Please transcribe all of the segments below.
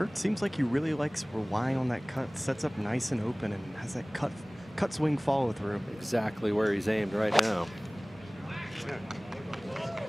Curt seems like he really likes relying on that cut. Sets up nice and open and has that cut cut swing follow through. Exactly where he's aimed right now.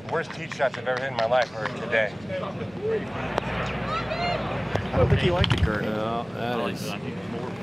Worst tee shots I've ever hit in my life were today. I don't think he liked it, Curt. No, that is.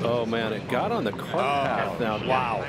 Oh man, it got on the cart oh, path. Now, Wow.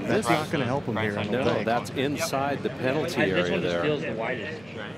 That's not going to help him here. No, think. that's inside the penalty This area one just there.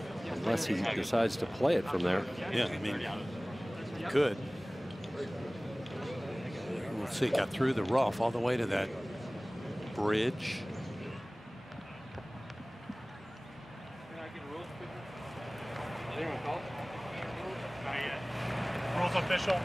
Feels the widest. Unless he decides to play it from there. Yeah, I mean, you could. We'll see. Got through the rough all the way to that bridge. Can I get rules official.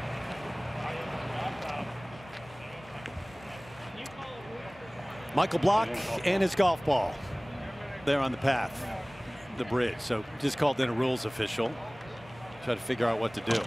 Michael Block and his golf ball there on the path, the bridge. So just called in a rules official. Try to figure out what to do.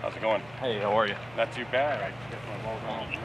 How's it going? Hey, how are you? Not too bad. I guess my ball's on.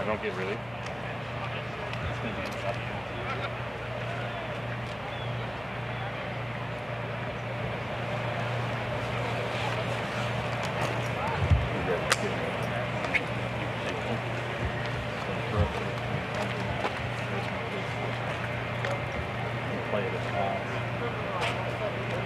I don't get really.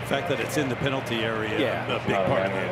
The fact that it's in the penalty area, yeah. a big part of it.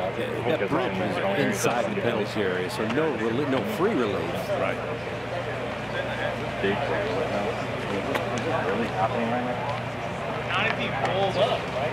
That bridge is inside the penalty area, so no no free release, Right. Really happening right now? Not if he pulls up, right?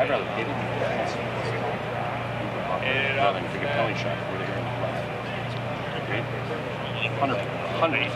I'd rather get it. And it up. Take a penalty shot. Really good. 100 underneath it.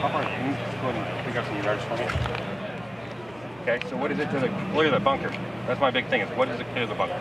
How far can you go and pick up some yards for me? Okay, so what is it to the look at the bunker? That's my big thing, is what is it the bunker? To the bunker?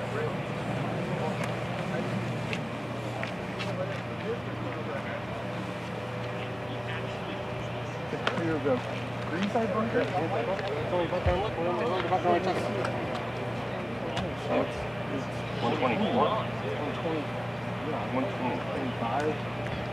Bunker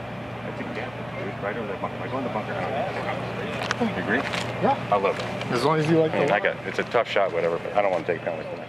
that's a gap, dude, right over the bunker. I go in the bunker, I hmm. You agree? Yeah. I love it. As long as you like I mean, I got, it's a tough shot, whatever, but I don't want to take penalty for that.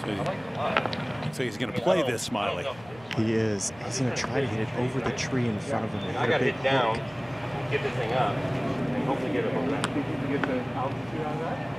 So, he- so he's going to play this, Smylie. He is. He's going to try to hit it over the tree in front of him. and I hit a got big hit down, hook. get this thing up, and hopefully get it over that. Think you get the altitude on that?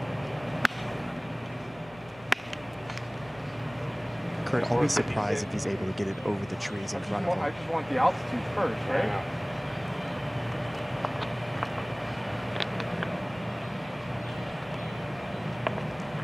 Curt, I'll be surprised if he's able to get it over the trees in front of him. I just want the altitude first, right?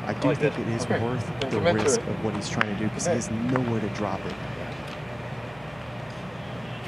I do think it is Okay. worth Then the risk of what he's trying to do because he has nowhere to drop it.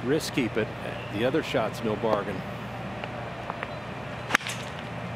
Risk keep it. The other shot's no bargain.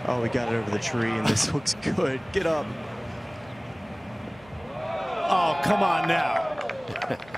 Oh, we got it over the tree, and this looks good. Get up. Come on now.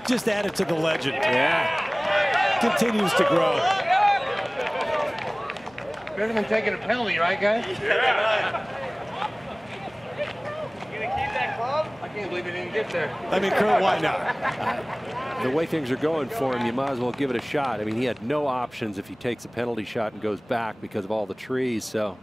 Just add it to the legend. Yeah. Continues to grow. Better than taking a penalty, right, guys? Yeah. I can't believe it didn't get there. I mean, Curt, why not? The way things are going for him, you might as well give it a shot. I mean, he had no options if he takes a penalty shot and goes back because of all the trees. So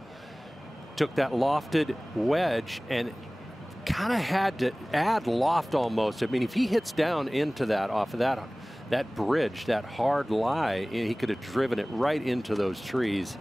took that lofted wedge and kind of had to add loft almost. I mean, if he hits down into that off of that that bridge, that hard lie, eh, he could have driven it right into those trees.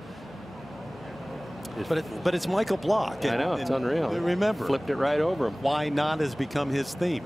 But it, but it's Michael Block. I know, it's unreal. Remember, Flipped it right over him. why not has become his theme.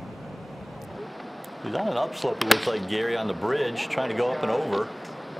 He's on an upslope. It looks like Gary on the bridge trying to go up and over.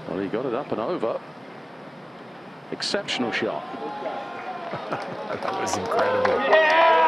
Well, he got it up and over. Exceptional shot. That was incredible.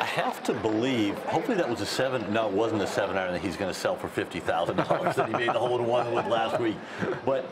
I have to believe, hopefully that was a seven. No, it wasn't a seven iron that he's going to sell for $50,000 that he made the hole in one with last week. But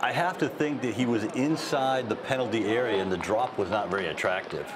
I have to think that he was inside the penalty area and the drop was not very attractive.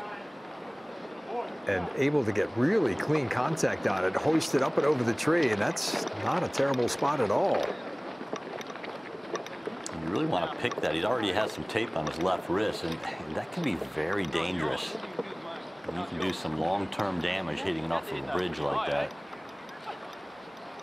and able to get really clean contact on it, hoist it up and over the tree, and that's not a terrible spot at all. Really want to pick that. He already has some tape on his left wrist, and, and that can be very dangerous. You can do some long-term damage hitting it off of a bridge like that.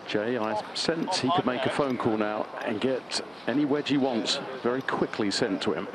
Jay, I sense he could make a phone call now and get any wedge he wants very quickly sent to him.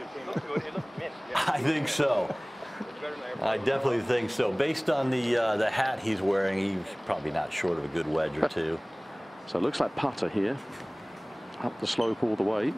I think so. I definitely think so. Based on the uh, the hat he's wearing, he's probably not short of a good wedge or two. So it looks like putter here. Up the slope all the way.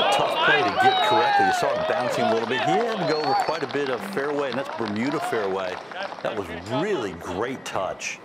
a tough play to get correctly. You saw it bouncing a little bit. He had to go over quite a bit of fairway, and that's Bermuda fairway. That was really great touch.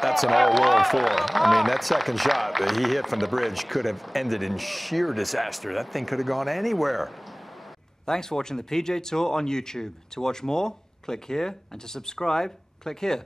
That's an all-world four. I mean, that second shot that he hit from the bridge could have ended in sheer disaster. That thing could have gone anywhere. Thanks for watching the PGA Tour on YouTube. To watch more, click here, and to subscribe, click here.